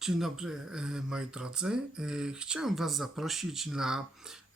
Dzień dobry e, moi drodzy. E, Chciałem Was zaprosić na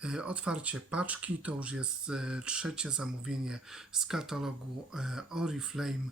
e, otwarcie paczki. To już jest trzecie zamówienie z katalogu Oriflame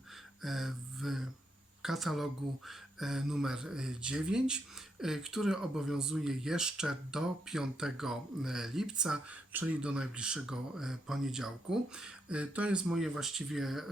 w katalogu numer e, 9, e, który obowiązuje jeszcze do 5 lipca, czyli do najbliższego e, poniedziałku. E, To jest moje właściwie e,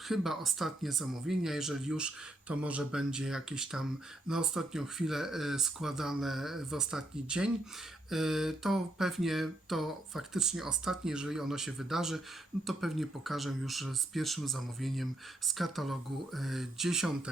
chyba ostatnie zamówienie. Jeżeli już, to może będzie jakieś tam na ostatnią chwilę e, składane w ostatni dzień. E, To pewnie to faktycznie ostatnie, jeżeli ono się wydarzy, no to pewnie pokażę już z pierwszym zamówieniem z katalogu e, 10.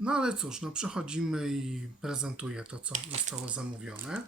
No ale cóż, no przechodzimy i prezentuję to, co zostało zamówione.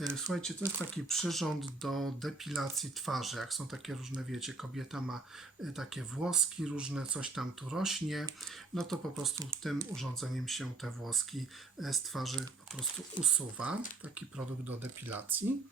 E, Słuchajcie, to jest taki przyrząd do depilacji twarzy. Jak są takie różne, wiecie, kobieta ma e, takie włoski różne, coś tam tu rośnie, no to po prostu tym urządzeniem się te włoski e, z twarzy po prostu usuwa. Taki produkt do depilacji.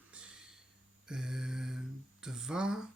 Dwa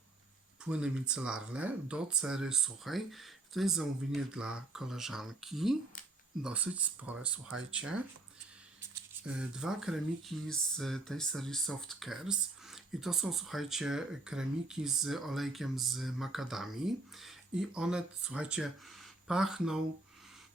płyny micelarne do cery suchej. To jest zamówienie dla koleżanki. Dosyć spore, słuchajcie. Y, dwa kremiki z tej serii Soft Cares i to są, słuchajcie, kremiki z olejkiem z makadami i one, słuchajcie, pachną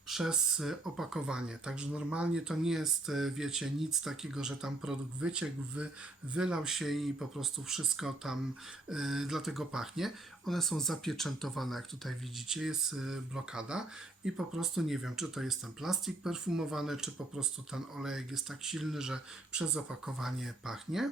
przez y, opakowanie. Także normalnie to nie jest, y, wiecie, nic takiego, że tam produkt wyciekł, wy, wylał się i po prostu wszystko tam y, dlatego pachnie. One są zapieczętowane, jak tutaj widzicie, jest blokada i po prostu nie wiem, czy to jest ten plastik perfumowany, czy po prostu ten olejek jest tak silny, że przez opakowanie pachnie.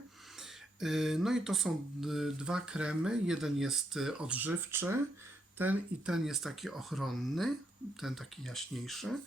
No i to są dwa kremy. Jeden jest odżywczy, ten i ten jest taki ochronny, ten taki jaśniejszy.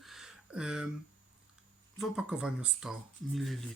W opakowaniu 100 ml.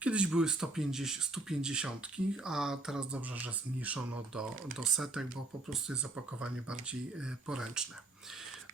Kiedyś były 150, 150, a teraz dobrze, że zmniejszono do, do setek, bo po prostu jest opakowanie bardziej y, poręczne.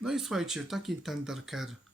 No i słuchajcie, taki Tender Care y,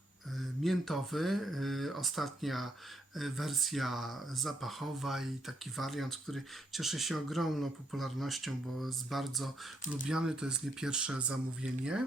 miętowy, y, ostatnia y, wersja zapachowa i taki wariant, który cieszy się ogromną popularnością, bo jest bardzo lubiany. To jest nie pierwsze zamówienie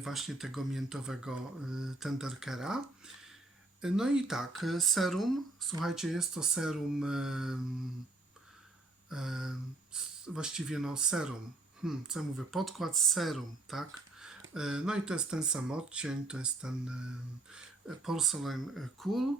właśnie tego miętowego Tender Care'a. No i tak, serum, słuchajcie, jest to serum, właściwie no serum, hmm, co mówię, podkład serum, tak? Y, No i to jest ten sam odcień, to jest ten ym, Porcelain Cool.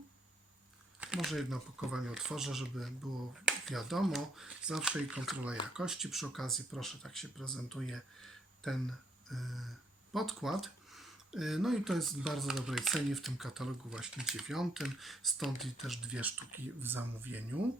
Może jedno opakowanie otworzę, żeby było wiadomo. Zawsze i kontrola jakości. Przy okazji, proszę, tak się prezentuje ten podkład. No i to jest w bardzo dobrej cenie w tym katalogu właśnie dziewiątym, stąd i też dwie sztuki w zamówieniu.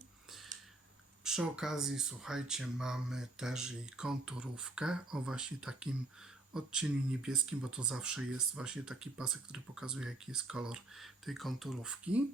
Przy okazji, słuchajcie, mamy też i konturówkę o właśnie takim odcieniu niebieskim, bo to zawsze jest właśnie taki pasek, który pokazuje jaki jest kolor tej konturówki.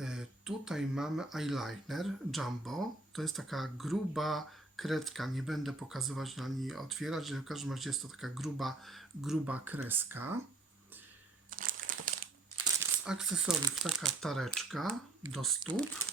E, Tutaj mamy eyeliner Jumbo. To jest taka gruba kredka. Nie będę pokazywać na niej otwierać, ale w każdym razie jest to taka gruba, gruba kreska. Z akcesoriów taka tareczka do stóp.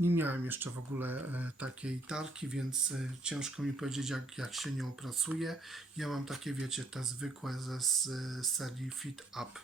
Nie miałem jeszcze w ogóle e, takiej tarki, więc e, ciężko mi powiedzieć, jak, jak się nią pracuje. Ja mam takie, wiecie, te zwykłe ze z, e, serii Fit Up.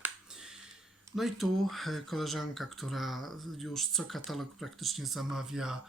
No i tu koleżanka, która już co katalog praktycznie zamawia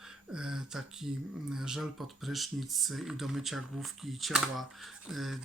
taki mm, żel pod prysznic i do mycia główki i ciała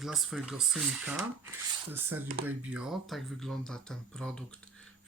dla swojego synka serii Baby O. Tak wygląda ten produkt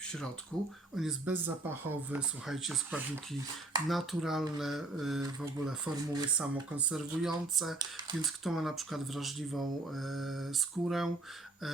w środku. On jest bezzapachowy, słuchajcie, składniki naturalne, y, w ogóle formuły samokonserwujące, więc kto ma na przykład wrażliwą e, skórę, e,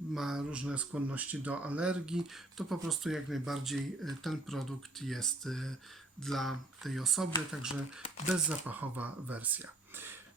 ma różne skłonności do alergii, to po prostu jak najbardziej ten produkt jest dla tej osoby, także bezzapachowa wersja.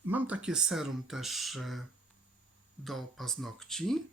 Mam takie serum też do paznokci.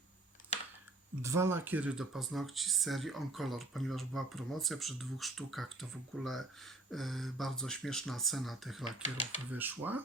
Dwa lakiery do paznokci z serii On Color, ponieważ była promocja przy dwóch sztukach, to w ogóle y, bardzo śmieszna cena tych lakierów wyszła.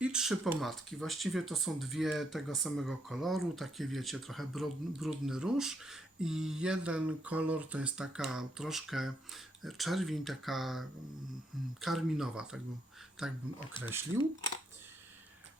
I trzy pomadki. Właściwie to są dwie tego samego koloru, takie wiecie, trochę brudny, brudny róż. I jeden kolor to jest taka troszkę czerwień, taka mm, karminowa, tak bym, tak bym określił.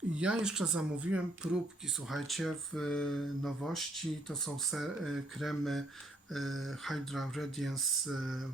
Ja jeszcze zamówiłem próbki, słuchajcie, w y, nowości to są y, kremy y, Hydra Radiance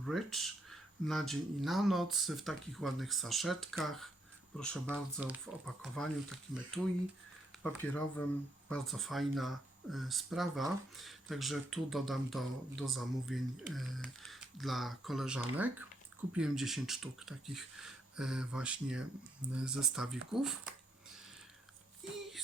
Rich na dzień i na noc w takich ładnych saszetkach. Proszę bardzo, w opakowaniu takim etui papierowym, bardzo fajna sprawa. Także tu dodam do, do zamówień dla koleżanek. Kupiłem 10 sztuk takich właśnie zestawików.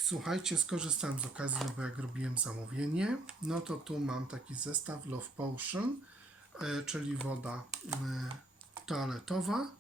Słuchajcie, skorzystałem z okazji, no bo jak robiłem zamówienie, no to tu mam taki zestaw Love Potion, e, czyli woda e, toaletowa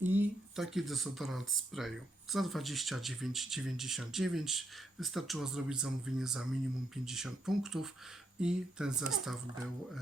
i taki dezodorant sprayu za 29,99. Wystarczyło zrobić zamówienie za minimum 50 punktów i ten zestaw był e,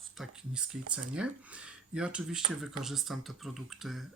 w takiej niskiej cenie. Ja oczywiście wykorzystam te produkty y,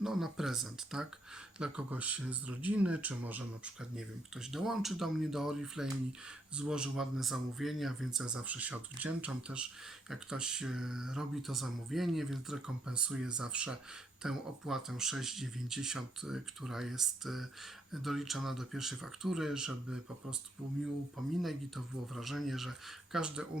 no, na prezent, tak? Dla kogoś z rodziny, czy może na przykład, nie wiem, ktoś dołączy do mnie do Oriflame i złoży ładne zamówienia, więc ja zawsze się odwdzięczam też, jak ktoś y, robi to zamówienie, więc rekompensuję zawsze tę opłatę 6,90, y, która jest y, doliczana do pierwszej faktury, żeby po prostu był miły upominek i to było wrażenie, że każdy u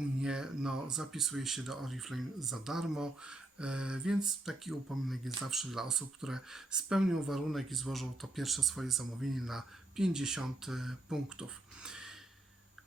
mnie no, zapisuje się do Oriflame za darmo, e, więc taki upominek jest zawsze dla osób, które spełnią warunek i złożą to pierwsze swoje zamówienie na 50 punktów.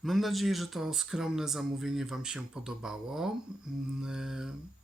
Mam nadzieję, że to skromne zamówienie Wam się podobało. Mm, e,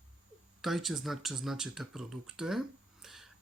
Dajcie znać, czy znacie te produkty.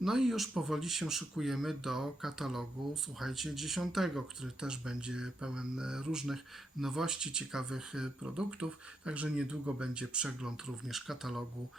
No i już powoli się szykujemy do katalogu, słuchajcie, dziesiątego, który też będzie pełen e, różnych nowości, ciekawych e, produktów, także niedługo będzie przegląd również katalogu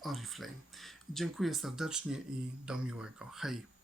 Oriflame. Dziękuję serdecznie i do miłego. Hej!